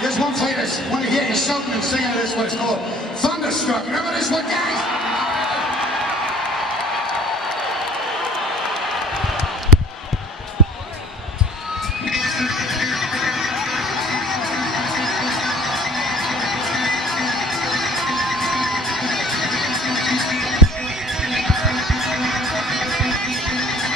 Just to play this. Want to you shouting and singing this one. It's called Thunderstruck. Remember this one, guys?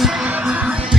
time.